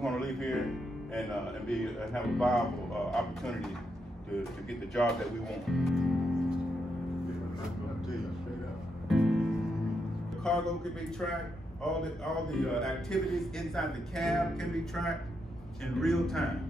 Going to leave here and, uh, and be, and have a viable, uh, opportunity to, to get the job that we want. The cargo can be tracked, all the, all the uh, activities inside the cab can be tracked in real time.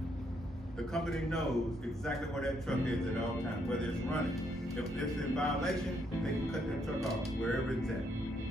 The company knows exactly where that truck is at all times, whether it's running. If it's in violation, they can cut that truck off wherever it's at.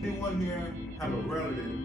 Anyone here have a relative?